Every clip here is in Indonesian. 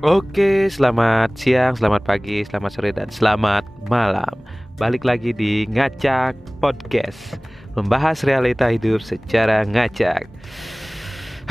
Oke, selamat siang, selamat pagi, selamat sore, dan selamat malam. Balik lagi di Ngacak Podcast, membahas realita hidup secara ngacak.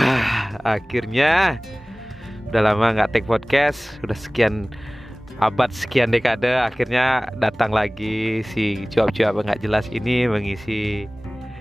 Ah, akhirnya udah lama nggak take podcast, udah sekian abad, sekian dekade, akhirnya datang lagi si cuap-cuap nggak jelas ini mengisi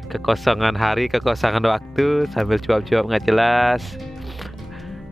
kekosongan hari, kekosongan waktu sambil cuap-cuap nggak jelas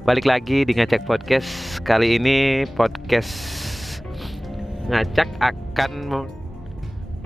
Balik lagi di Ngacak Podcast. Kali ini podcast Ngacak akan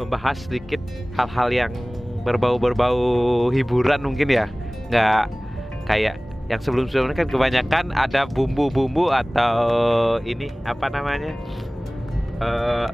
membahas sedikit hal-hal yang berbau-berbau hiburan mungkin ya. Nggak kayak yang sebelum-sebelumnya kan kebanyakan ada bumbu-bumbu atau ini apa namanya uh,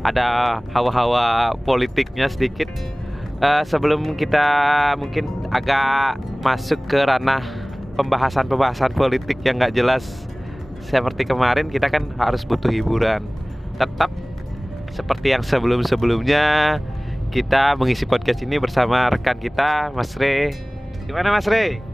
Ada hawa-hawa politiknya sedikit. Uh, Sebelum kita mungkin agak masuk ke ranah pembahasan-pembahasan politik yang nggak jelas seperti kemarin kita kan harus butuh hiburan. Tetap seperti yang sebelum-sebelumnya kita mengisi podcast ini bersama rekan kita Mas Re gimana Mas Re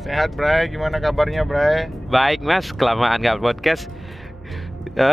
sehat Bray. Gimana kabarnya Bray? Baik Mas. Kelamaan nggak podcast?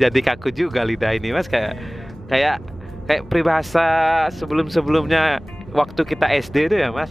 Jadi kaku juga lidah ini Mas. Kayak kayak kayak peribahasa sebelum-sebelumnya waktu kita SD itu ya Mas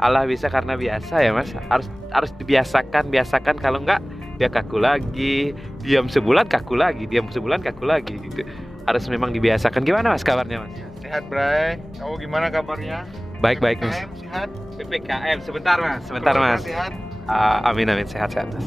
Allah bisa karena biasa ya mas. Harus harus dibiasakan biasakan. Kalau enggak dia kaku lagi. Diam sebulan kaku lagi. Diam sebulan kaku lagi gitu. Harus memang dibiasakan. Gimana mas kabarnya mas? Sehat Bray. Kamu gimana kabarnya? Baik baik mas. Sehat? Ppkm sebentar mas. Sebentar mas. sehat? Uh, amin amin. Sehat sehat mas.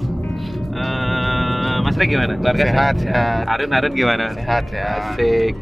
Uh, mas Rey gimana? Keluarga sehat sehat? Arun Arun gimana? Sehat ya. Asik.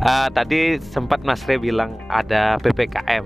Uh, tadi sempat mas Rey bilang ada ppkm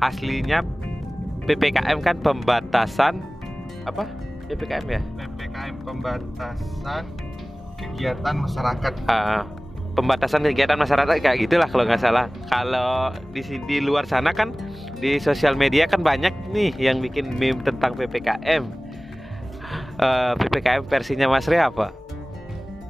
aslinya PPKM kan pembatasan apa? PPKM ya? PPKM pembatasan kegiatan masyarakat. Uh, pembatasan kegiatan masyarakat kayak gitulah kalau nggak salah. Kalau di di luar sana kan di sosial media kan banyak nih yang bikin meme tentang PPKM. Uh, PPKM versinya Mas Re apa?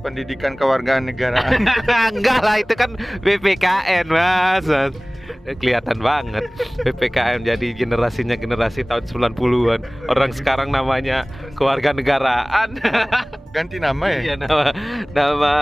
Pendidikan kewarganegaraan. Enggak lah itu kan PPKN Mas. mas kelihatan banget. PPKM jadi generasinya generasi tahun 90-an orang sekarang namanya keluarga negaraan. Ganti nama ya? Iya nama nama.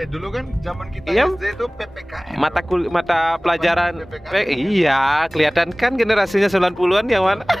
Eh dulu kan zaman kita iya, SD itu PPKM mata kul mata pelajaran PPKM. iya kelihatan kan generasinya 90-an yang mana?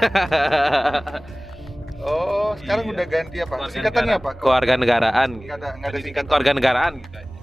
Oh, sekarang iya. udah ganti apa? Singkatannya apa? Keluarga negaraan. Enggak ada, enggak ada singkat keluarga negaraan. gitu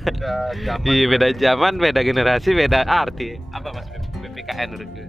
beda zaman. Iya beda zaman, beda generasi, beda arti. Apa mas BPKN menurutku?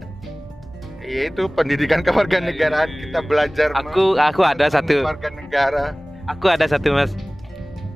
Iya itu pendidikan kewarganegaraan iya, kita belajar. Aku aku ada satu. Warga negara. Aku ada satu mas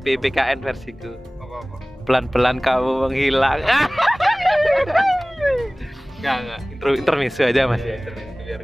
BPKN versiku. Pelan-pelan kamu menghilang. Enggak enggak. Intro intermisu aja mas ya. biar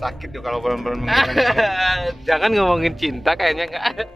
Sakit tuh kalau pelan-pelan menghilang. Jangan ngomongin cinta kayaknya enggak.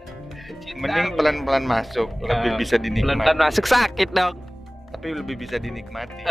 Cinta Mending pelan-pelan masuk, nah, lebih bisa dinikmati. Pelan-pelan masuk sakit dong. Tapi lebih bisa dinikmati.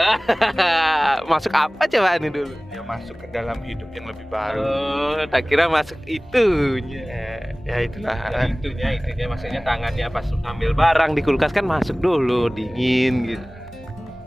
masuk apa coba ini dulu? Ya masuk ke dalam hidup yang lebih baru. Oh, tak kira masuk itunya. Ya, ya itulah. Ya, itunya, itunya maksudnya tangannya pas ambil barang di kulkas kan masuk dulu dingin gitu.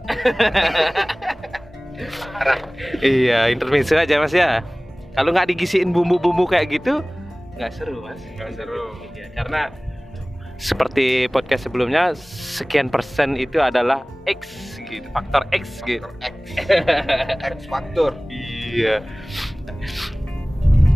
iya, intermezzo aja mas ya. Kalau nggak digisiin bumbu-bumbu kayak gitu, nggak seru mas. Nggak seru. Ya, karena seperti podcast sebelumnya sekian persen itu adalah X gitu faktor X faktor gitu X X faktor iya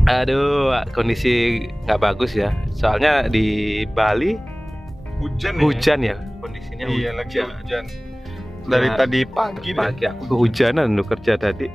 aduh kondisi nggak bagus ya soalnya di Bali hujan ya? hujan ya, ya kondisinya iya hujan. lagi hujan dari nah, tadi pagi pagi deh. aku kehujanan lu kerja tadi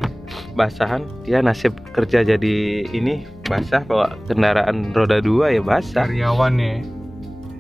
basahan dia nasib kerja jadi ini basah bawa kendaraan roda dua ya basah karyawan ya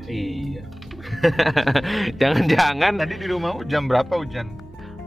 Iya. Jangan-jangan tadi di rumah jam berapa hujan?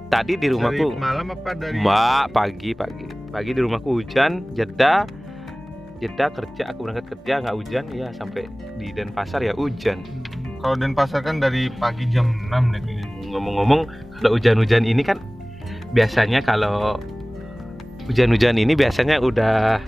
Tadi di rumahku dari malam apa dari Mbak pagi pagi. Pagi di rumahku hujan, jeda jeda kerja aku berangkat kerja nggak hujan ya sampai di Denpasar ya hujan. Kalau Denpasar kan dari pagi jam 6 deh Ngomong-ngomong kalau hujan-hujan ini kan biasanya kalau hujan-hujan ini biasanya udah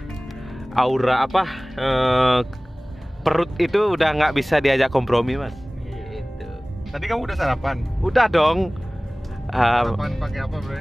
aura apa eh, perut itu udah nggak bisa diajak kompromi mas gitu. tadi kamu udah sarapan udah dong sarapan pakai apa bro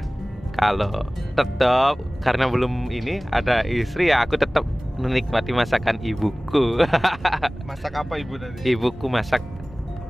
kalau tetap karena belum ini ada istri ya aku tetap menikmati masakan ibuku. Masak apa ibu tadi? ibuku masak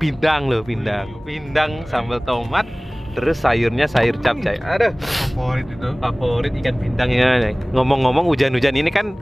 pindang loh, pindang. Pindang sambal tomat, terus sayurnya sayur capcay. Aduh, Favorit itu. favorit ikan pindangnya. Ngomong-ngomong hujan-hujan ini kan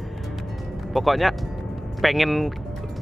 pokoknya pengen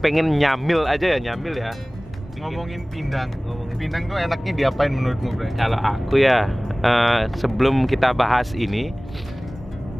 pengen nyamil aja ya, nyamil ya. Ngomongin pindang. Ngomongin Pindang tuh enaknya diapain menurutmu, Bre? Kalau aku ya eh, sebelum kita bahas ini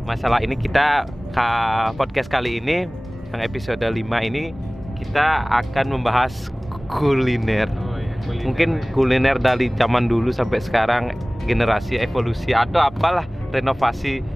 masalah ini kita ka, podcast kali ini yang episode 5 ini kita akan membahas kuliner. Oh kuliner Mungkin ya. kuliner dari zaman dulu sampai sekarang generasi evolusi atau apalah renovasi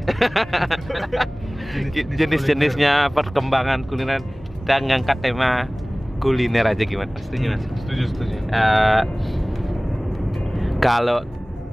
Jenis-jenis jenis-jenisnya perkembangan kuliner kita ngangkat tema kuliner aja gimana? Setuju Mas? Setuju, setuju. Eh, kalau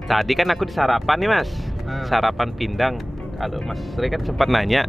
tadi kan aku di sarapan nih mas Ah. sarapan pindang kalau mas Sri kan sempat nanya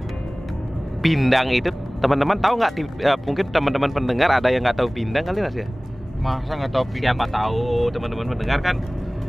pindang itu teman-teman tahu nggak eh, mungkin teman-teman pendengar ada yang nggak tahu pindang kali mas ya Masa nggak tahu pindang? siapa tahu teman-teman pendengar kan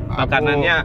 Aku- makanannya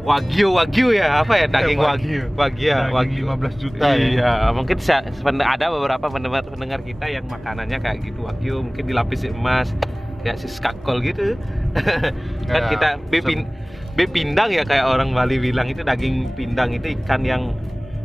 wagyu wagyu ya apa ya? Daging Eh, wagyu. Wagyu ya wagyu. 15 juta ya. iya mungkin sa- seben- ada beberapa pendengar pendengar kita yang makanannya kayak gitu wagyu mungkin dilapisi emas kayak si skakol gitu. Kan Ya, kita B, se- pin, B pindang ya kayak orang Bali bilang itu daging pindang itu ikan yang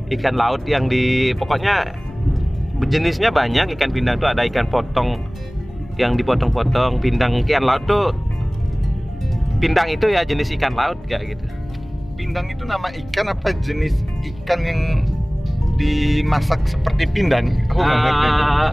ikan laut yang di pokoknya jenisnya banyak ikan pindang tuh ada ikan potong yang dipotong-potong pindang ikan laut tuh pindang itu ya jenis ikan laut kayak gitu Pindang itu nama ikan apa jenis ikan yang dimasak seperti pindang? Aku nggak ngerti. Ah,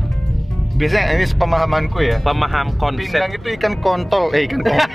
Biasanya ini pemahamanku ya. pemaham konsep Pindang itu ikan kontol, eh ikan kontol.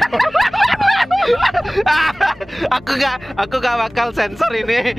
aku gak aku gak bakal sensor ini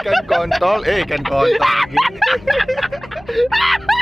ikan kontol, eh ikan kontol. Gini.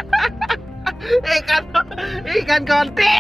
ikan ikan konti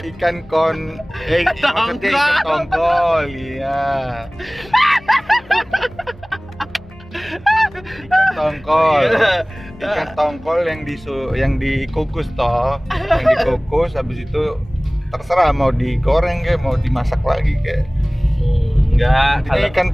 Ikan kon, eh maksudnya ikan tongkol, iya. Ikan tongkol. Ikan tongkol yang disu yang dikukus toh, yang dikukus habis itu terserah mau digoreng kayak mau dimasak lagi kayak. enggak Intinya ikan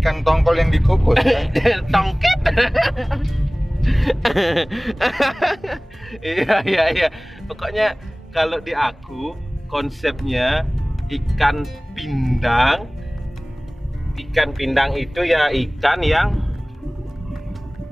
ikan tongkol yang dikukus kan? tongket iya iya iya pokoknya kalau di aku konsepnya ikan pindang ikan pindang itu ya ikan yang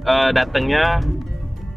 eh, datangnya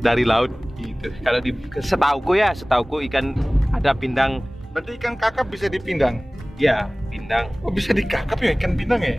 dari laut gitu kalau di setauku ya setauku ikan ada pindang Berarti ikan kakap bisa dipindang. ya pindang Oh bisa dikakap ya ikan pindang ya?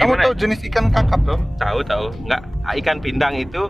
Kamu Gimana tahu jenis ikan kakap toh? tahu tahu nggak ikan pindang itu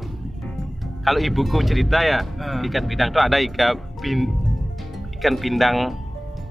kalau ibuku cerita ya Hmm. ikan pindang tuh ada ikan pin ikan pindang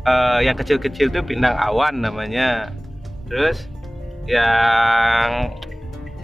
eh, yang kecil-kecil tuh pindang awan namanya terus yang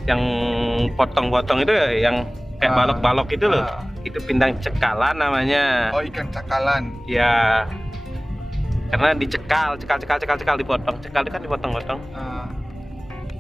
yang potong-potong itu ya yang kayak Ah. balok-balok itu loh Ah. itu pindang cekalan namanya Oh ikan cakalan. ya karena dicekal cekal cekal cekal cekal dipotong cekal itu kan dipotong-potong Ah.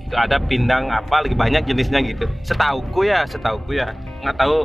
Itu ada pindang apa lagi banyak jenisnya gitu setauku ya setauku ya nggak tahu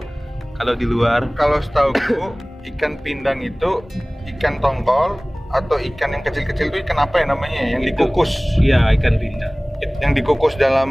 kalau di luar Kalau setauku ikan pindang itu ikan tongkol atau ikan yang kecil-kecil itu ikan apa ya namanya? Yang Itu. dikukus. iya ikan pindang Yang dikukus dalam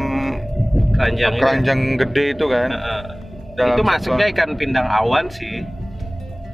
keranjang itu. keranjang gede itu kan. Heeh. Dalam itu masuknya ikan pindang awan sih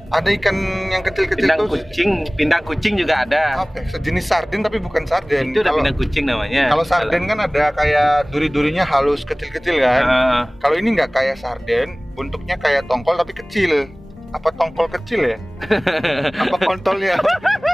Ada ikan yang kecil-kecil pindang tuh kucing pindang kucing juga ada apa? ya? Sejenis sarden tapi bukan sarden. itu udah Kalau- pindang kucing namanya Kalau sarden kan ada kayak duri-durinya halus kecil-kecil kan. Heeh. Kalau ini nggak kayak sarden, bentuknya kayak tongkol tapi kecil. Apa tongkol kecil ya? Apa kontolnya?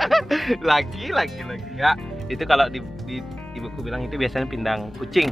lagi lagi lagi nggak itu kalau di, di ibuku bilang itu biasanya pindang kucing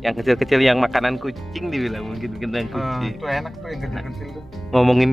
yang kecil-kecil yang makanan kucing dibilang mungkin pindang Ah, kucing itu enak tuh yang kecil-kecil tuh. ngomongin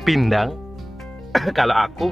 pindang kalau aku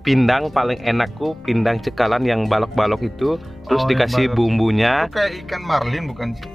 pindang paling enakku pindang cekalan yang balok-balok itu terus Oh, dikasih balok. bumbunya Itu kayak ikan marlin bukan sih?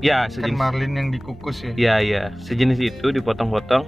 ya Ikan sejenis marlin yang dikukus ya. ya ya sejenis itu dipotong-potong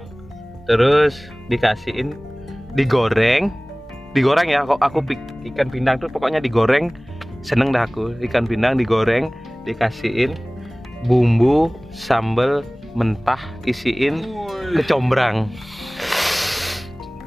terus dikasihin digoreng digoreng ya kok aku pik- ikan pindang tuh pokoknya digoreng seneng dah aku ikan pindang digoreng dikasihin bumbu sambal mentah isiin kecombrang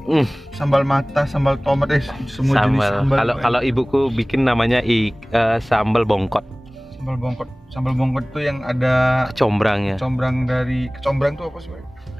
Hmm, Sambal mata, sambal tomat, eh semua jenis sambal sambal. kalau kalau ibuku bikin namanya i, eh, sambal bongkot Sambal bongkot. Sambal bongkot tuh yang ada Kecombrangnya. kecombrang dari kecombrang tuh apa sih?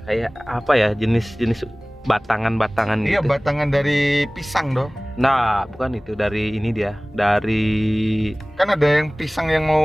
Kayak apa ya jenis-jenis batangan-batangan Iya, gitu. batangan dari pisang doh. Nah, bukan itu dari ini dia, dari Kan ada yang pisang yang mau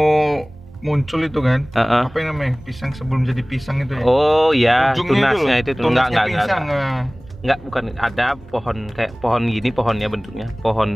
muncul itu kan? Heeh. Apa yang namanya? Pisang sebelum jadi pisang itu ya? Oh ya, Ujungnya tunasnya loh, itu, tuh. tunasnya enggak, enggak, pisang. enggak. ah. Enggak, bukan ada pohon kayak pohon gini pohonnya bentuknya. Pohon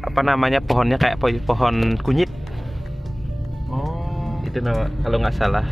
apa namanya? Pohonnya kayak po- pohon kunyit. Oh. Itu nama kalau nggak salah.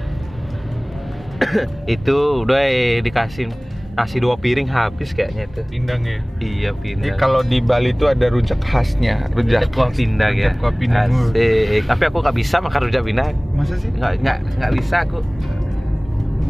itu udah eh, dikasih nasi dua piring habis kayaknya itu. Pindang ya. Iya, Jadi pindah. kalau di Bali itu ada rujak khasnya, rujak, Rujak kuah pindang ya. Rujak kuah pindang. Asik. Tapi aku nggak bisa makan rujak pindang. Masa sih? Nggak nggak nggak bisa aku.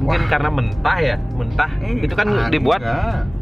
Mungkin Wah. karena mentah ya, mentah. Hmm, itu kan enggak. dibuat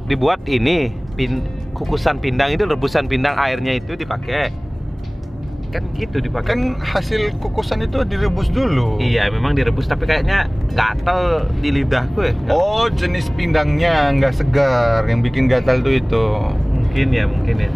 dibuat ini pin kukusan pindang itu rebusan pindang airnya itu dipakai kan gitu dipakai Kan hasil kukusan itu direbus dulu. iya memang direbus tapi kayaknya gatel di lidahku ya Oh, jenis pindangnya nggak segar, yang bikin gatal tuh itu. mungkin ya mungkin ya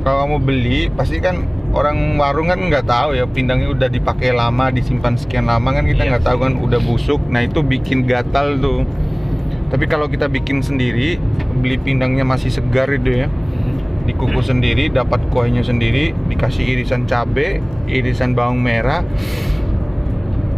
Kalau kamu beli, pasti kan orang warung kan nggak tahu ya pindangnya udah dipakai lama, disimpan sekian lama kan kita Iya nggak tahu kan udah busuk. Nah itu bikin gatal tuh. Tapi kalau kita bikin sendiri, beli pindangnya masih segar itu ya, dikukus sendiri, dapat kuahnya sendiri, dikasih irisan cabe, irisan bawang merah,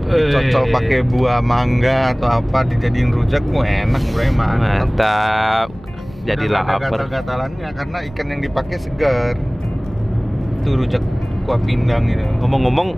cocol Eh, pakai buah mangga atau apa dijadiin rujak, wah enak bro, mantap. mantap jadi lapar gatal-gatalannya karena ikan yang dipakai segar. Itu rujak kuah pindang itu. ngomong-ngomong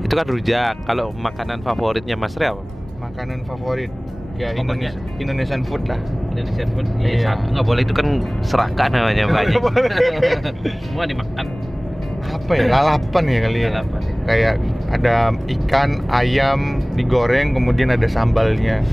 itu kan rujak kalau makanan favoritnya Mas Ria apa? Makanan favorit. Ya Indonesia, Indonesian food lah. Indonesian food Iya. satu nggak boleh itu kan serakah namanya banyak semua dimakan Apa ya? Lalapan ya kali ya. Lalapan ya. Kayak ada ikan, ayam digoreng, kemudian ada sambalnya.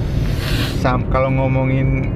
Sam kalau ngomongin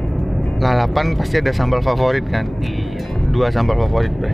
lalapan pasti ada sambal favorit kan? iya Dua sambal favorit, Bre.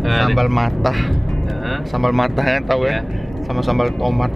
Nah, Sambal matah, Nah, sambal matah kan tahu Iya. ya? Sama sambal tomat.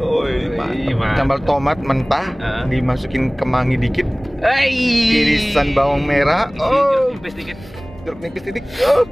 Oh, mantap. Sambal tomat mentah, Heeh. dimasukin kemangi dikit, Hey. irisan bawang merah, oh, tipis dikit. jeruk nipis sedikit, oh,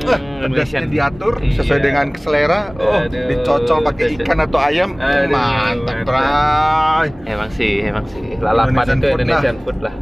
Ah, pedasnya diatur sesuai Iya. dengan selera. Oh, Aduh. dicocol pakai ikan atau ayam, Aduh, mantap. Bray. Emang sih, emang sih. Lalapan Indonesian itu food lah. Indonesian food lah.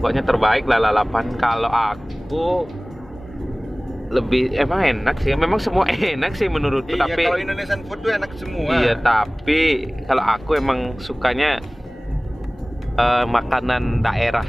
Pokoknya terbaik lah lalapan. Kalau aku lebih emang enak sih. Memang semua enak sih menurutku. Iya, tapi kalau Indonesian food tuh enak semua. iya, tapi kalau aku emang sukanya eh, makanan daerah.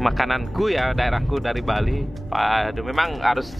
Makananku ya daerahku dari Bali. Aduh, memang harus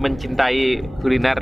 mencintai kuliner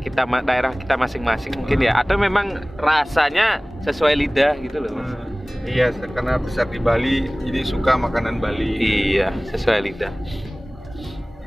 kita daerah kita masing-masing mungkin ya atau memang rasanya sesuai lidah gitu loh Mas. Hmm, Iya, karena besar di Bali, jadi suka makanan Bali. iya sesuai lidah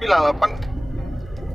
Tapi lalapan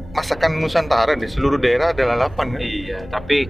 masakan Nusantara di seluruh daerah ada lalapan kan? iya tapi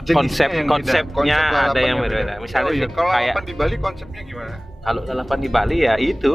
Jenisnya konsep konsepnya Konsep ada yang beda. berbeda misalnya oh, iya. kalau kayak lalapan di Bali konsepnya gimana? kalau lalapan di Bali ya itu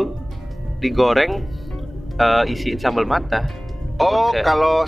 digoreng eh, isiin sambal mata Oh, Konsep. kalau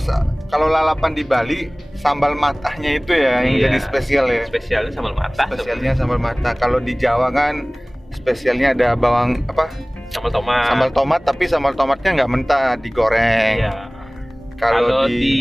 kalau lalapan di Bali sambal matahnya itu ya yang Iya. jadi spesial ya. spesialnya sambal mata Spesialnya sambal mata. Kalau di Jawa kan spesialnya ada bawang apa? Sambal tomat. Sambal tomat tapi sambal tomatnya nggak mentah, digoreng. iya. Kalau di, di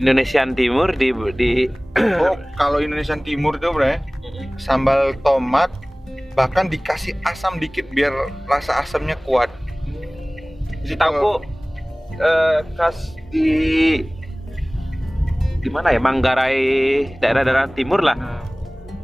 Indonesian Timur di di Oh, kalau Indonesian Timur tuh, Bre, sambal tomat bahkan dikasih asam dikit biar rasa asamnya kuat. Jadi Setahu eh khas di di mana ya? Manggarai daerah-daerah timur lah. Nah,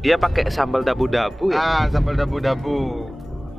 dia pakai sambal dabu-dabu ya? Ah, sambal dabu-dabu.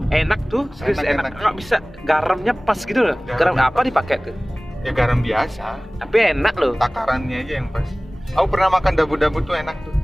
Enak tuh serius Enak, enak, enak. bisa garamnya pas gitu loh Garam. garam apa dipakai tuh Ya garam biasa. tapi enak loh takarannya aja yang pas. Aku pernah makan dabu-dabu tuh enak tuh.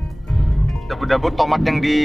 Dabu-dabu tomat yang di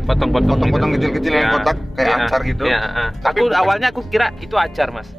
potong-potong potong-potong gitu. kecil-kecil yang Ya, kotak kayak ya, acar gitu. ya. Tapi aku bukan- awalnya aku kira itu acar mas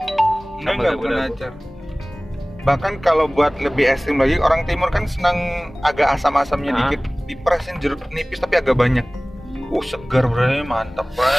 Enggak, enggak bukan acar. Bahkan kalau buat lebih ekstrim lagi, orang timur kan senang agak asam-asamnya dikit. Diperesin jeruk nipis tapi agak banyak. Uh, segar bro, mantap bro.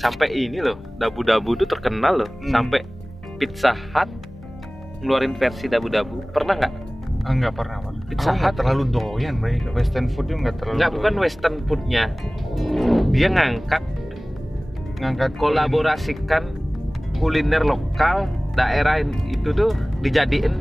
Sampai ini loh dabu-dabu tuh terkenal loh Hmm. sampai Pizza Hut ngeluarin versi dabu-dabu pernah nggak Ah, enggak pernah, Pak. Pizza nggak Hut. terlalu doyan, bro. Western food itu enggak terlalu nggak bukan western foodnya dia ngangkat ngangkat kolaborasikan kuliner lokal daerah itu tuh dijadiin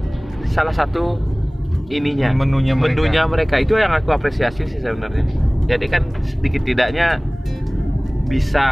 salah satu ininya Menunya mereka. menunya mereka itu yang aku apresiasi sih sebenarnya jadi kan sedikit tidaknya bisa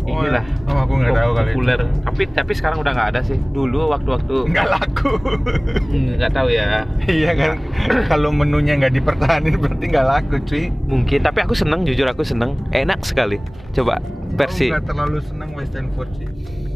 Oh, inilah oh, aku nggak tahu kali. populer tapi tapi sekarang udah nggak ada sih dulu waktu-waktu Nggak laku. Hmm, nggak tahu ya iya kan. Kalau menunya nggak dipertahanin berarti nggak laku, cuy. mungkin tapi aku seneng jujur aku seneng enak sekali coba versi nggak terlalu seneng western food sih.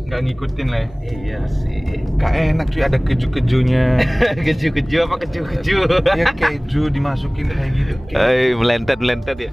Nggak ngikutin lah ya. iya sih Gak enak cuy ada keju-kejunya. keju-keju apa keju-keju ya keju dimasukin kayak gitu. Eh, melentet melentet ya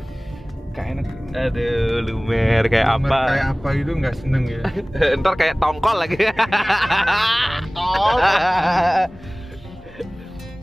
gak enak. aduh lumer kayak Lumer apa Kayak apa itu nggak seneng ya. ntar kayak tongkol lagi Tol.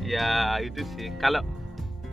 ya itu sih kalau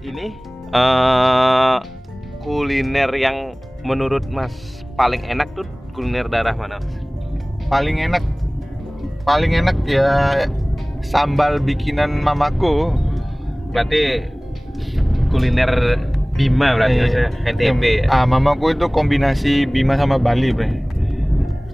ini eh kuliner yang menurut mas paling enak tuh kuliner daerah mana Mas? paling enak paling enak ya sambal bikinan mamaku berarti kuliner Bima berarti Iya. maksudnya NTB ya ah mamaku itu kombinasi Bima sama Bali bre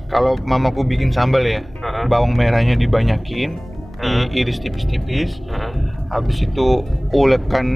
kalau mamaku bikin sambal ya Heeh. bawang merahnya dibanyakin Heeh. diiris tipis-tipis Heeh. habis itu ulekan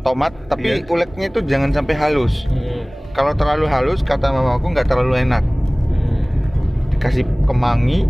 tomat tapi Iya. uleknya itu jangan sampai halus Hmm. kalau terlalu halus kata mamaku nggak terlalu enak Hmm. dikasih kemangi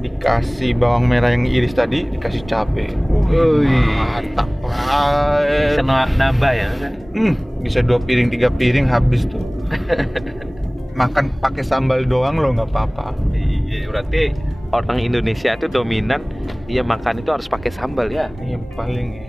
dikasih bawang merah yang iris tadi dikasih cabe. Wih. mantap. Banget. bisa na- nambah ya kan? Hmm, bisa dua piring tiga piring habis tuh. Makan pakai sambal doang lo nggak apa-apa. Iya berarti orang Indonesia itu dominan dia makan itu harus pakai sambal ya? Yang paling ya.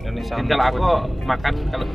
Indonesia Mungkin kalau aku makan kalau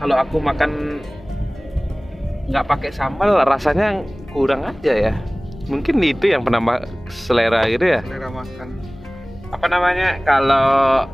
kalau aku makan nggak pakai sambal rasanya kurang aja ya mungkin itu yang penambah selera gitu ya? Selera makan. Apa namanya kalau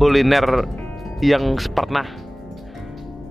kuliner yang pernah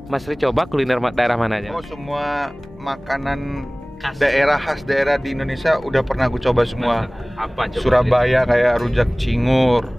Mas Ri coba kuliner daerah mana aja? Oh semua makanan Khas. daerah khas daerah di Indonesia udah pernah aku coba semua. Apa coba? Surabaya kayak rujak cingur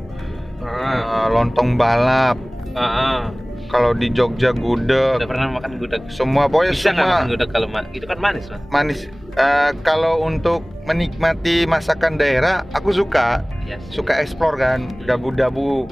eh, lontong balap. Ah, ah. Kalau di Jogja gudeg. Udah pernah makan gudeg? Semua pokoknya bisa semua. makan gudeg kalau ma- itu kan manis mas. Manis. Eh, kalau untuk menikmati masakan daerah aku suka. Iya sih. suka explore kan. Dabu-dabu.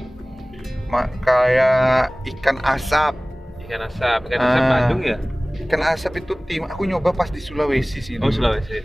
Ma- kayak ikan asap. Ikan asap. Ikan asap Ah. Bandung ya? ikan asap itu tim aku nyoba pas di Sulawesi sih oh dulu. Sulawesi.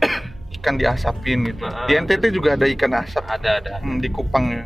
Ikan diasapin gitu. Ah. di NTT juga ada ikan asap. Ada ada. Hmm, di Kupang ya.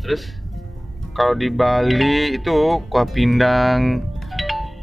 Terus kalau di Bali itu kuah pindang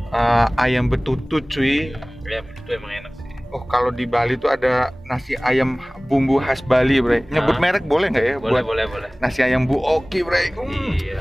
eh, ayam betutut cuy. Ya itu emang enak sih. Oh kalau di Bali tuh ada nasi ayam bumbu khas Bali bre. Nyebut Ah. merek boleh nggak ya? boleh buat boleh boleh. nasi ayam Bu Oki bre? Hmm, iya.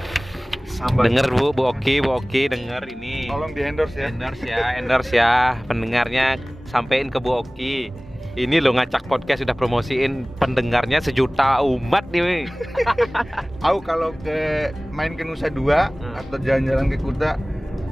Sambal. Denger bu. Bu Oki bu Oki denger ini. Tolong di endorse ya. Endorse ya endorse ya. Pendengarnya sampein ke Bu Oki ini lo ngacak podcast sudah promosiin pendengarnya sejuta umat nih Aku kalau ke main ke Nusa Dua Hmm. atau jalan-jalan ke Kuta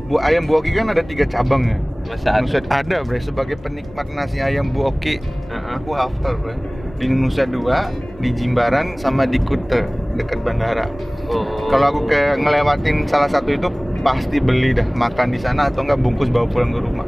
Bu ayam Bu Oki kan ada tiga cabang ya masa ada Nusa ada bre sebagai penikmat nasi ayam Bu Oki Heeh. Aku hafal bre Di Nusa Dua, di Jimbaran, sama di Kuta dekat bandara oh. Kalau aku ke ngelewatin salah satu itu pasti beli dah makan di sana atau enggak bungkus bawa pulang ke rumah.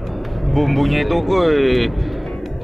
Bumbunya itu, woi,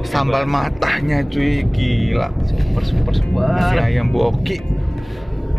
sambal matahnya cuy gila. super super super Nasi ayam Bu Oki.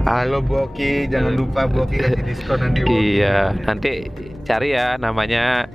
Halo Bu Oki, jangan lupa Bu Oki kasih diskon nanti. Bu. Iya, nanti cari ya namanya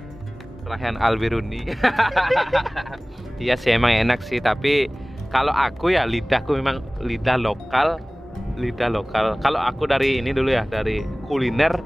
Rahan Albiruni. iya sih emang enak sih, tapi kalau aku ya lidahku memang lidah lokal, lidah lokal. Kalau aku dari ini dulu ya, dari kuliner,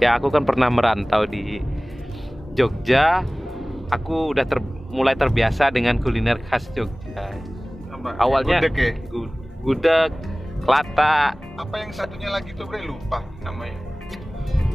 ya aku kan pernah merantau di Jogja. Aku udah ter- mulai terbiasa dengan kuliner khas Jogja. Apa? Awalnya Gudeg ya? gu- gudeg, kelata, Apa yang satunya lagi tuh bre lupa namanya.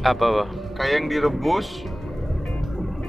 apa, Bang? Kayak yang direbus,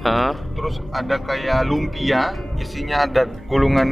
Hah? terus ada kayak lumpia, isinya ada gulungan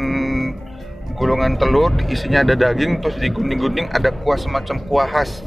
gulungan telur, isinya ada daging, terus digunting-gunting ada kuah semacam kuah khas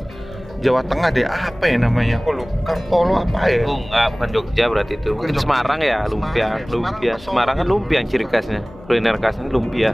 Jawa Tengah deh. Apa ya namanya? Aku lupa. Kartolo apa ya? Oh enggak, bukan Jogja berarti itu. Mungkin Jogja. Semarang ya, Semarang lumpia, ya. Semarang lumpia. apa Solo Semarang kan lumpia yang ciri khasnya. Kuliner khasnya lumpia.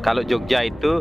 Kalau Jogja itu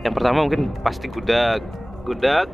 yang pertama mungkin pasti gudeg. Gudeg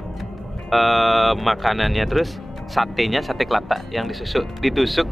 eh, makanannya terus satenya sate kelata yang disusuk ditusuk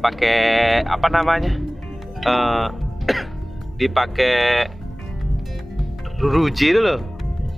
pakai apa namanya? Eh dipakai ruji itu loh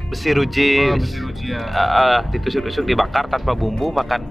besi ruji, Oh, besi ruji ya. Ah, ditusuk-tusuk dibakar tanpa bumbu makan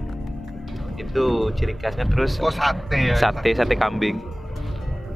itu ciri khasnya terus Oh sate ya. sate sate kambing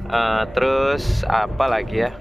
Eh, terus apa lagi ya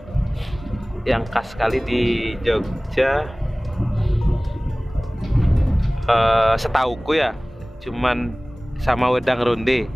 yang khas sekali di Jogja eh setauku ya cuman sama wedang ronde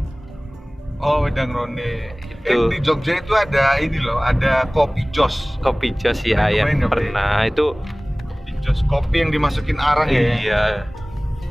Oh wedang ronde. Itu. Eh, di Jogja itu ada ini loh, ada kopi jos. kopi jos ya yang pernah itu Jos kopi yang dimasukin arang ya. iya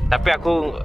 tapi aku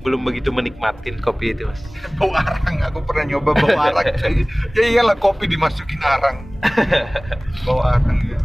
belum begitu menikmatin kopi itu mas Bau arang, aku pernah nyoba bau arang. ya iyalah kopi dimasukin arang. bau arang ya.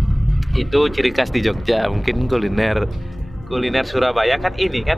itu ciri khas di Jogja mungkin kuliner kuliner Surabaya kan ini kan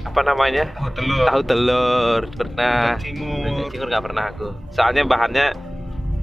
apa namanya Tahu telur. tahu telur pernah cingur. cingur nggak pernah aku soalnya bahannya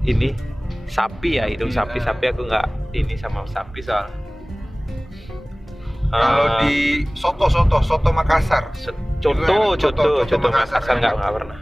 ini sapi ya hidung Iya. sapi sapi aku nggak ini sama sapi soal Kalau Eh, di soto soto soto Makassar. Coto coto coto- Makassar. Makassar nggak nggak pernah.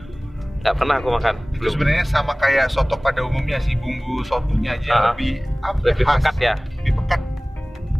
Nggak pernah aku makan. Itu belum. sebenarnya sama kayak soto pada umumnya sih bumbu sotonya aja. Ah. lebih apa ya, lebih khas. pekat ya? Lebih pekat.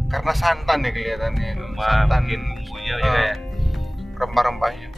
Karena santan ya kelihatannya. Wah, santan mungkin bumbunya Ah, ya. kayak rempah-rempahnya.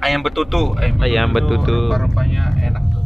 Ayam betutu. Ayam betutu. rempah-rempahnya enak tuh.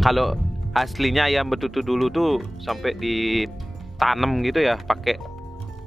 Kalau aslinya ayam betutu dulu tuh sampai ditanam gitu ya pakai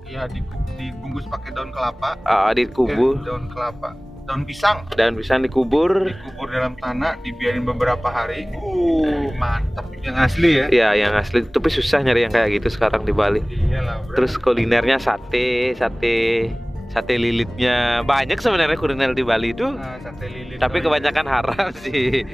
Iya di, dibungkus pakai daun kelapa. Uh, dikubur. Eh, daun kelapa. Daun pisang. Dan bisa dikubur. Dikubur dalam tanah dibiarin beberapa hari. Uh. Mantap yang asli ya. Ya yang asli. Tapi susah nyari yang kayak gitu sekarang di Bali. Iyalah bro. terus kulinernya sate sate sate lilitnya. Banyak sebenarnya kuliner di Bali itu. Nah, sate lilit. Tapi oh, iya. kebanyakan haram sih.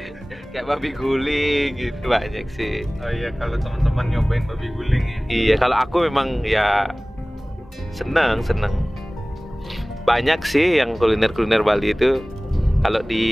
Kayak babi guling gitu banyak sih. Oh iya kalau teman-teman nyobain babi guling ya. Iya kalau aku memang ya senang senang. Banyak sih yang kuliner kuliner Bali itu. Kalau di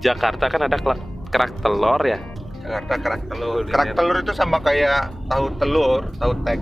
Jakarta kan ada kerak, kerak telur ya. Jakarta kerak telur kerak telur itu sama kayak tahu telur tahu tek.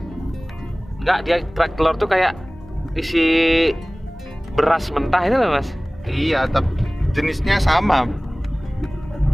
Enggak dia kerak telur tuh kayak isi beras mentah itu loh mas. Iya tapi jenisnya sama.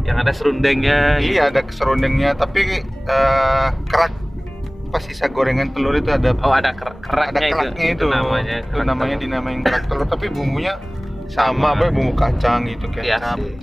Yang ada serundengnya gitu. iya ada serundengnya. Tapi eh, kerak pas sisa gorengan telur itu ada oh ada kerak ada keraknya itu. keraknya itu, namanya itu kerak namanya telur. dinamain kerak telur tapi bumbunya Sama. sama, apa bumbu kacang gitu kecap sih.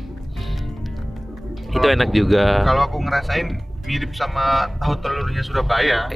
itu enak juga kalau aku ngerasain mirip sama tahu telurnya Surabaya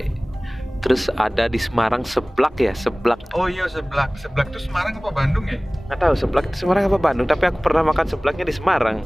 terus ada di Semarang seblak ya seblak oh iya seblak seblak tuh Semarang apa Bandung ya nggak tahu seblak itu Semarang apa Bandung tapi aku pernah makan seblaknya di Semarang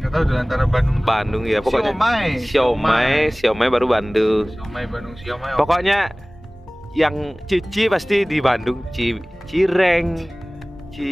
nggak tahu di antara Bandung Bandung ya pokoknya. Siomay. Siomay siomay. baru Bandung. Siomay Bandung siomay pokoknya yang cici pasti di Bandung. Ci Cireng Ci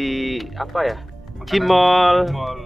apa ya? Makanan. Cimol. Cimol.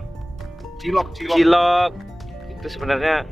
cilok cilok. Cilok. Itu sebenarnya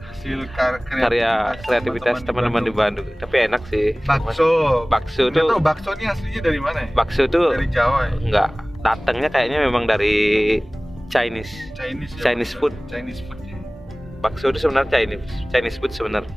hasil kar karya kreativitas teman-teman di Bandung. Tapi enak sih. Bakso. Bakso Nggak tahu tuh bakso ini aslinya dari mana ya? Bakso tuh dari Jawa ya? enggak datangnya kayaknya memang dari Chinese Chinese ya, Chinese bakso. food. Chinese food ya. bakso itu sebenarnya Chinese Chinese food sebenarnya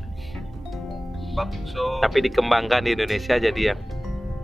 bakso tapi dikembangkan di Indonesia jadi yang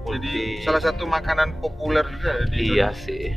jadi multi- salah satu makanan populer juga ya di iya sih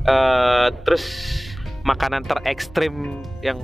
Eh, terus makanan terekstrim yang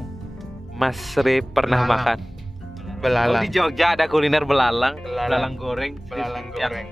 Mas Re pernah Belalang. makan Indonesia. Oh, belalang di Jogja ada kuliner belalang Belalang. goreng belalang Yang- goreng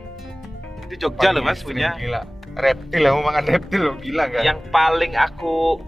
itu Jogja loh Mas punya gila reptil mau makan reptil lo gila kan yang paling aku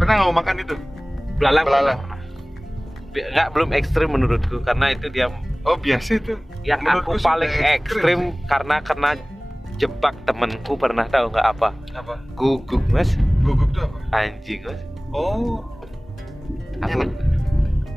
pernah nggak mau makan itu? Belalang Belalang. nggak belum ekstrim menurutku karena itu dia oh biasa itu. Yang Menurutku aku paling ekstrim karena kena jebak temenku pernah tahu nggak apa? Apa? Guguk mas. Guguk tuh apa? Anjing mas. Oh. Aku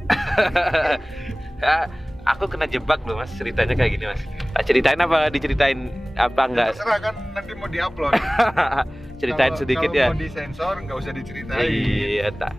aku kena jebak loh mas ceritanya kayak gini mas. Ah, ceritain apa? Diceritain apa enggak? Terserah kan. Nanti mau diupload. Ceritain Kalau- sedikit kalau ya. mau disensor nggak usah diceritain. Iya tak.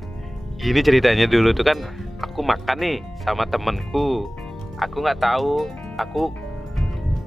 Ini ceritanya dulu tuh kan aku makan nih sama temenku aku nggak tahu. Aku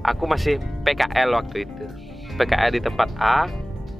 aku masih PKL waktu itu. PKL di tempat A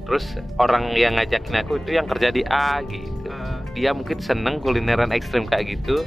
terus orang yang ngajakin aku itu yang kerja di A gitu. Eh, dia mungkin seneng kulineran ekstrim kayak gitu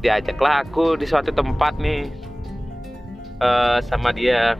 diajaklah aku di suatu tempat nih eh, sama dia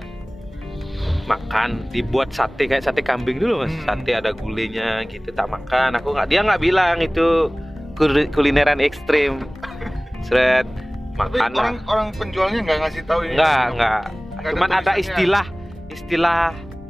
makan dibuat sate kayak sate kambing dulu mas Hmm. sate ada gulenya gitu tak makan aku nggak dia nggak bilang itu kul- kulineran ekstrim seret makan lah orang orang penjualnya nggak ngasih tahu ini. enggak Nggak ada cuman ada tulisannya. istilah istilah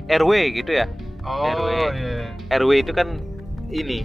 RW gitu ya Oh RW. iya. RW itu kan ini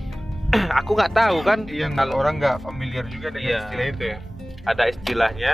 aku nggak tahu kan Iya nggak orang nggak familiar juga dengan Iya. istilah itu ya. Ada istilahnya.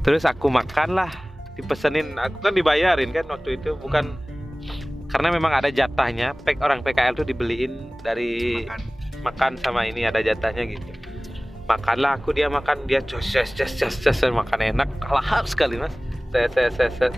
Terus aku makan lah dipesenin. Aku kan dibayarin kan waktu itu bukan. Karena memang ada jatahnya pek orang PKL tuh dibeliin dari Makan. makan sama ini ada jatahnya gitu. Makanlah aku dia makan dia jos jos jos jos jos makan enak. Lahap sekali mas. Saya saya saya, saya.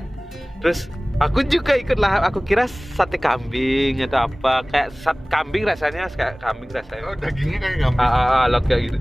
terus aku juga ikut lahap. Aku kira sate kambing atau apa. Kayak sat kambing rasanya kayak kambing rasanya. Oh dagingnya kayak gampang. ah, ah, ah, kayak gitu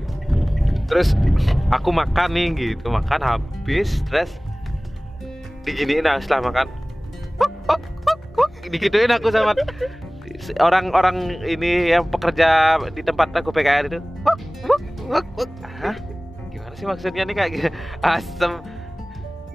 terus aku makan nih gitu makan habis terus diginiin nah, setelah makan. Digituin aku sama orang-orang ini yang pekerja di tempat aku PKR itu. Gimana sih maksudnya nih gitu asem.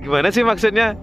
Gimana sih maksudnya?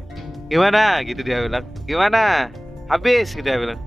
Gimana? Gitu dia bilang. Gimana? Habis gitu dia bilang.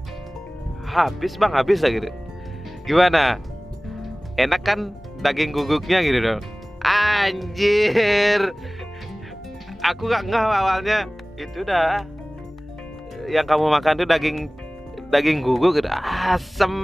Habis bang habis lah gitu. Gimana? Enak kan daging guguknya gitu dong. Anjir. Aku gak ngeh awalnya. Itu dah. Yang kamu makan tuh daging daging guguk gitu. Asem.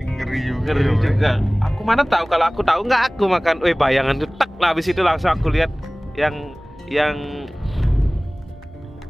Ngeri juga. ngeri ya, Bro. juga. Aku mana tahu kalau aku tahu nggak aku makan. Eh bayangan tuh tak lah. Habis itu langsung aku lihat yang yang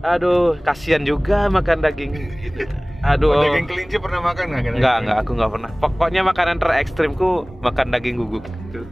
aduh kasihan juga makan daging gitu aduh Oh, daging kelinci pernah makan nggak? Kira-kira? Enggak, enggak, aku enggak pernah. Pokoknya makanan terekstrimku makan daging guguk. Gitu.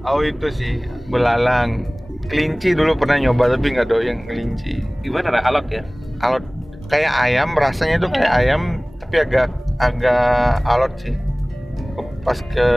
Oh itu sih belalang. Kelinci dulu pernah nyoba tapi nggak doyan kelinci. Gimana lah alot ya? Alot kayak ayam rasanya tuh kayak ayam tapi agak agak alot sih. Pas ke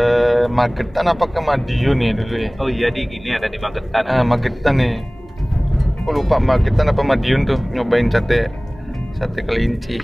Magetan apa ke Madiun ya dulu ya? Oh iya di gini ada di Magetan. Ah, Magetan nih. Aku lupa Magetan apa Madiun tuh nyobain sate sate kelinci.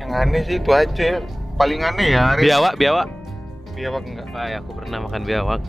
Yang aneh sih itu aja ya. Paling aneh ya. Aris. biawak, biawak. Biawak enggak? Ah, ya, aku pernah makan biawak.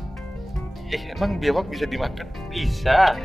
Eh, emang biawak bisa dimakan? Bisa.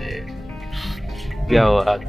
Biawak.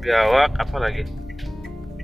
Biawak apa lagi?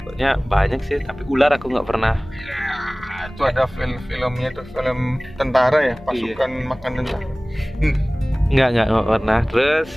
Pokoknya banyak sih, tapi ular aku nggak pernah. Ya, itu ada film-filmnya tuh film tentara ya, pasukan makan tentara. Nggak, nggak, nggak pernah. Terus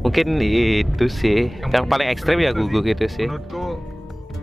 mungkin itu sih. Yang, paling ekstrim ya guguk itu sih. Menurutku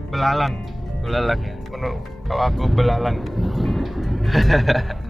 belalang. Belalang ya. Menurut kalau aku belalang.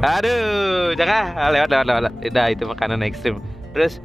Aduh, jangan Ah, lewat lewat lewat. Udah itu makanan ekstrim. Terus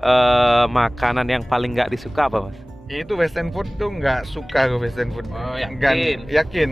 eh, makanan yang paling nggak disuka apa mas? itu western food tuh nggak suka gue western food. Oh, yakin? Nggak- yakin.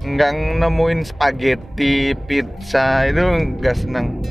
Nggak nemuin spaghetti, pizza itu nggak senang.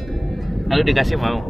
Lalu dikasih mau.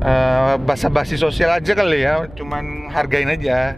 Eh, basa-basi sosial aja kali ya, cuman hargain aja.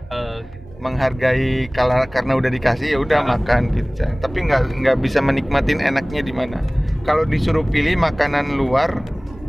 menghargai kalau karena udah dikasih ya udah Ah. makan pizza tapi nggak nggak bisa menikmatin enaknya di mana kalau disuruh pilih makanan luar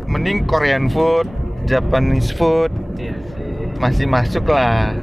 mending Korean food Japanese food Iya sih. masih masuk lah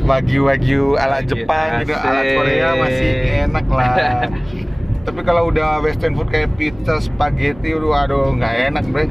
wagyu wagyu ala Jepang gitu ala asik. Korea masih enak lah tapi kalau udah western food kayak pizza spaghetti udah aduh nggak enak bre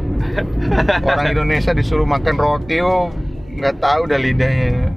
orang Indonesia disuruh makan roti oh nggak tahu dah lidahnya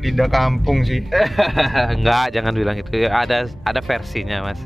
lidah kampung sih Enggak, jangan bilang itu. Ada ada versinya, Mas.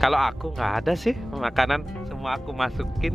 Kalau aku nggak ada sih makanan semua aku masukin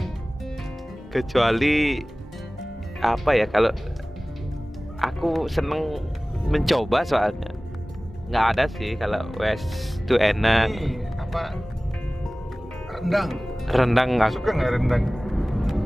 kecuali apa ya kalau aku seneng mencoba soalnya nggak ada sih kalau west tuh enak Ini apa rendang? Rendang nggak? Suka nggak rendang?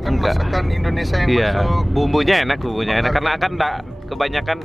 Kan Enggak. masakan Indonesia yang iya. masuk. Bumbunya enak bumbunya enak. Karena kan da- kebanyakan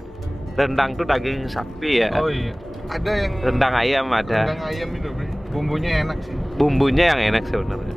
rendang tuh daging sapi ya. Oh iya. Ada yang rendang ayam ada. rendang ayam itu bumbunya enak sih. Bumbunya yang enak sebenarnya.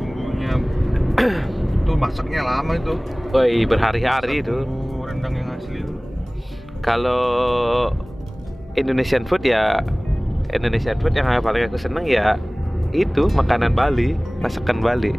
Bumbunya tuh masaknya lama itu. Woi berhari-hari itu. rendang yang asli itu. Kalau Indonesian food ya Indonesian food yang paling aku seneng ya itu makanan Bali masakan Bali.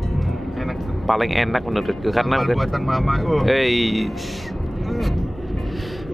Enak tuh. Paling enak menurutku karena buatan mama oh. eh Hmm,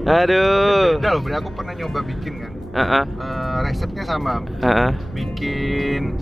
aduh. Beda loh bre aku pernah nyoba bikin kan. Heeh, Eh, resepnya sama. Heeh. bikin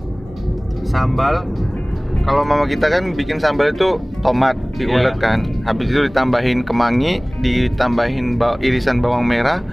sambal. Kalau mama kita kan bikin sambal itu tomat diulek Iya. kan. Habis itu ditambahin kemangi ditambahin baw- irisan bawang merah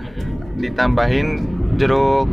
ditambahin jeruk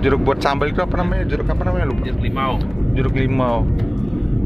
jeruk buat sambal itu apa namanya jeruk apa namanya lupa jeruk limau jeruk limau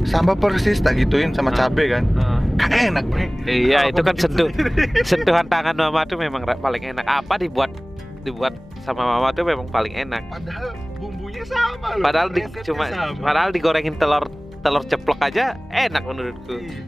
sama persis tak gituin sama Ah. cabe kan Ah. kan enak bre Iya, Kalau itu kan sentuh sentuhan tangan mama tuh memang paling enak. Apa dibuat dibuat sama mama tuh memang paling enak. padahal bumbunya sama loh Padahal di, cuma sama. padahal digorengin telur telur ceplok aja enak menurutku. Iya.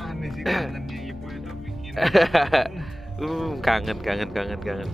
aneh sih kangennya ibu itu bikin Uh, kangen kangen kangen kangen.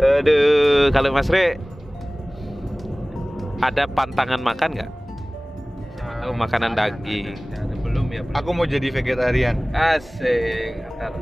Aduh, kalau Mas Re ada pantangan makan nggak? Atau makanan daging? Ada belum ya? Belum. aku mau jadi vegetarian Asik. Ntar.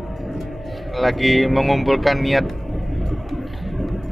lagi mengumpulkan niat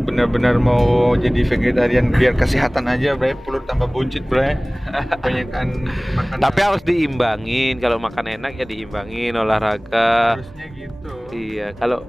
benar-benar mau jadi vegetarian biar kesehatan aja bre perut tambah buncit bre kebanyakan makan Tapi harus diimbangin. Kalau makan enak ya diimbangin olahraga. harusnya gitu Iya, kalau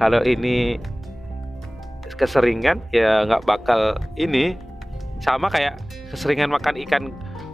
kalau ini keseringan ya nggak bakal ini sama kayak keseringan makan ikan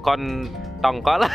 kon tongkol.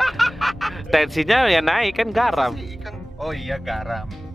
Tensinya ya naik kan garam. Ikan oh iya garam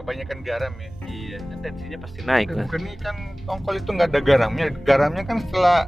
kebanyakan garam ya Iya, kan tensinya pasti naik. Eh, Mas. bukan ikan tongkol itu nggak ada garamnya garamnya kan setelah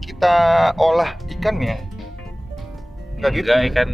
kita olah ikan ya nggak gitu Enggak, ya? ikan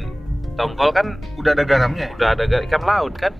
tongkol kan udah ada garamnya ya? udah ada ga- ikan laut kan?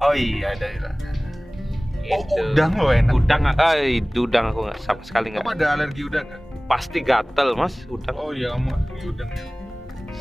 oh iya ada ada oh Gitu. udang loh enak Udang, ah, udang aku nggak sama sekali nggak. kamu ada alergi udang nggak Pasti gatel mas, udang. oh iya kamu alergi udang ya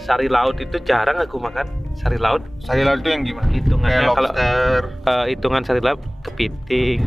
Sari laut itu jarang aku makan. Sari laut? Sari laut itu yang gimana? Hitungannya kalau eh, hitungan sari laut kepiting,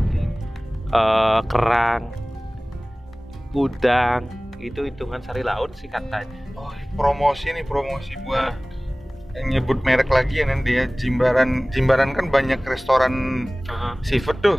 eh, kerang, udang. Itu hitungan sari laut sih katanya. oh promosi nih promosi buat yang nyebut merek lagi ya nanti ya Jimbaran. Jimbaran kan banyak restoran seafood tuh.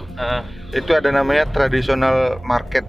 Itu ada namanya tradisional market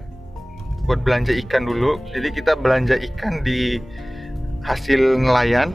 buat belanja ikan dulu. Jadi kita belanja ikan di hasil nelayan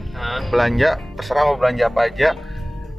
belanja terserah mau belanja apa aja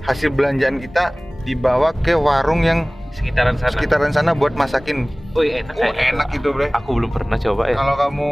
hasil belanjaan kita dibawa ke warung yang sekitaran sana. sekitaran sana buat masakin Wih enak. oh kayaknya. enak itu bre Aku belum pernah coba ya. kalau kamu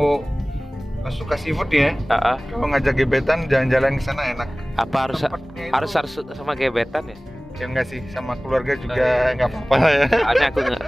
suka seafood ya ah. kalau ngajak gebetan jalan-jalan ke sana enak Apa harus harus harus sama gebetan ya? Ya enggak sih sama keluarga Oh, juga iya. nggak apa-apa lah ya Soalnya aku nggak.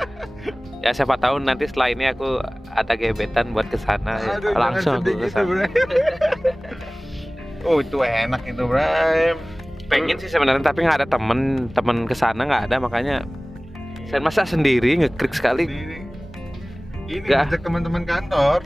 Ya siapa tahu nanti setelah ini aku ada gebetan buat ke sana ya. Aduh, jangan Langsung aku sedih ke gitu, oh itu enak itu Bre Pengen sih sebenarnya tapi nggak ada temen temen ke sana nggak ada makanya saya masa sendiri ngeklik sekali. ini ini ngajak teman-teman kantor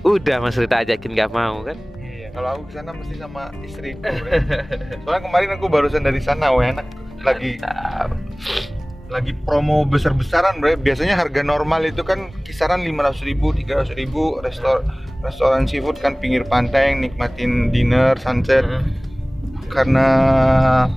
Udah Mas Rita ajakin nggak mau kan? Iya, kalau aku ke sana mesti sama istriku. Bre. Soalnya kemarin aku barusan dari sana, wah enak. Lagi Mantap. lagi promo besar-besaran, bre. Biasanya harga normal itu kan kisaran 500 ribu, 300 ribu. Restor restoran seafood kan pinggir pantai, nikmatin dinner, sunset. Karena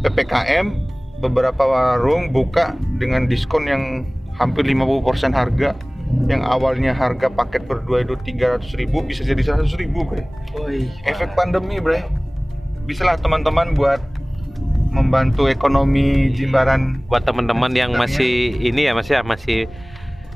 ppkm, beberapa warung buka dengan diskon yang hampir 50% harga. Yang awalnya harga paket berdua itu 300 ribu bisa jadi 100 ribu, bre. Efek pandemi bre. Bisa lah teman-teman buat membantu ekonomi Jimbaran. Buat teman-teman yang masih ini ya masih masih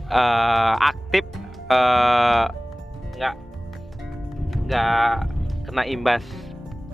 eh, aktif eh, nggak nggak kena imbas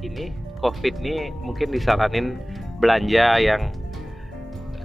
ini covid ini mungkin disaranin belanja yang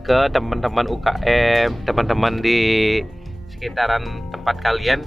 ke teman-teman UKM teman-teman di sekitaran tempat kalian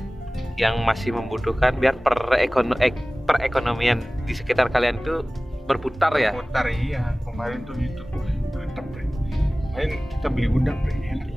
yang masih membutuhkan biar perekono- ek- perekonomian di sekitar kalian itu berputar ya mutar iya kemarin tuh gitu mantap bre kemarin kita beli udang bre enak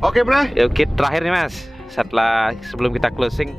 oke bre Ya, Oke, terakhir nih Mas. Setelah sebelum kita closing,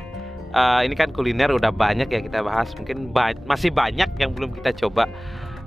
eh, ini kan kuliner udah banyak ya kita bahas. Mungkin ba- masih banyak yang belum kita coba.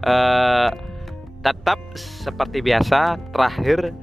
Eh, tetap seperti biasa, terakhir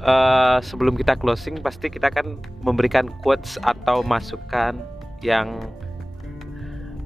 eh, sebelum kita closing pasti kita akan memberikan quotes atau masukan yang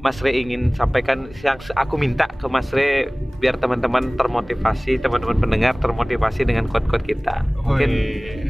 Mas Re ingin sampaikan yang aku minta ke Mas Re biar teman-teman termotivasi, teman-teman pendengar termotivasi dengan quote-quote kita. Mungkin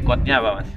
quote-nya apa, Mas?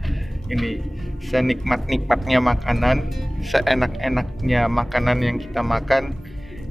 ini senikmat-nikmatnya makanan seenak-enaknya makanan yang kita makan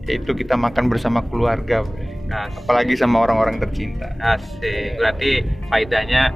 itu kita makan bersama keluarga bre. apalagi sama orang-orang tercinta Asik. Berarti faedahnya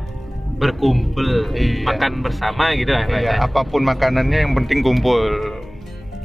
berkumpul, Iya. makan bersama gitu ya. Iya, faedahnya. apa pun makanannya yang penting kumpul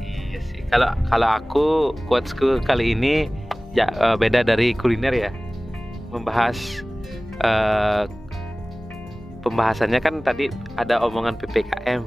Iya sih. Kalau kalau aku quotesku kali ini ya eh, beda dari kuliner ya. Membahas eh, pembahasannya kan tadi ada omongan PPKM.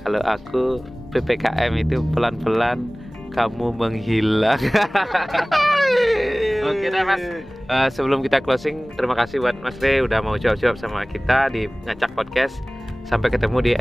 Kalau aku PPKM itu pelan-pelan kamu menghilang. Oke deh mas. Eh, sebelum kita closing, terima kasih buat Mas Re udah mau jawab-jawab sama kita di ngacak podcast. Sampai ketemu di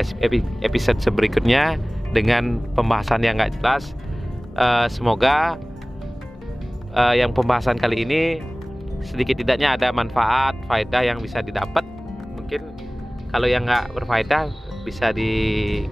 episode berikutnya dengan pembahasan yang nggak jelas. Eh, semoga eh, yang pembahasan kali ini sedikit tidaknya ada manfaat, faedah yang bisa didapat. Mungkin kalau yang nggak berfaedah bisa di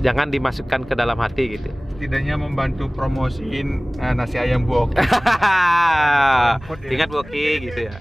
jangan dimasukkan ke dalam hati gitu. Setidaknya membantu promosiin eh, nasi ayam buok. Ingat Boki gitu ya.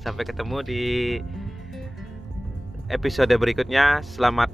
Sampai ketemu di episode berikutnya. Selamat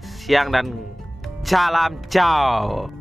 siang dan salam ciao.